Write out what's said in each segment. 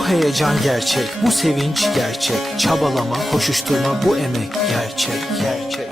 Bu heyecan gerçek, bu sevinç gerçek. Çabalama, koşuşturma, bu emek gerçek. Gerçek.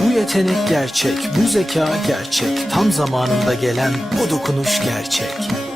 Bu yetenek gerçek, bu zeka gerçek. Tam zamanında gelen bu dokunuş gerçek.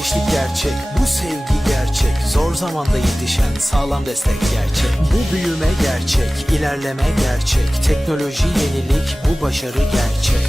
Kardeşlik gerçek, bu sevgi gerçek. Zor zamanda yetişen sağlam destek gerçek. Bu büyüme gerçek, ilerleme gerçek. Teknoloji yenilik, bu başarı gerçek.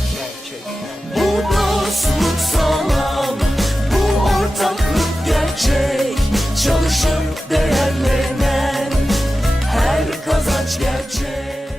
Bu dostluk sağlam, bu ortaklık gerçek Çalışıp değerlenen her kazanç gerçek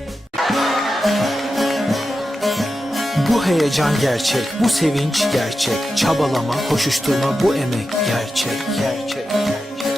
Bu heyecan gerçek, bu sevinç gerçek. Çabalama, koşuşturma, bu emek gerçek. Gerçek.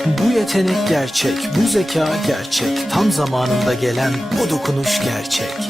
Bu yetenek gerçek, bu zeka gerçek. Tam zamanında gelen bu dokunuş gerçek.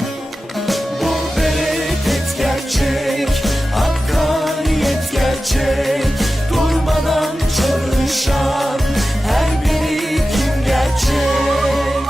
Bu bereket gerçek, hakkaniyet gerçek Durmadan çalışan her birikim gerçek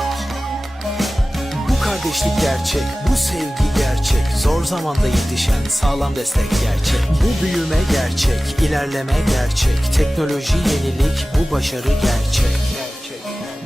Bu kardeşlik gerçek, bu sevgi. Zor zamanda yetişen sağlam destek gerçek. Bu büyüme gerçek, ilerleme gerçek. Teknoloji yenilik, bu başarı gerçek.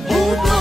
Bu dostluk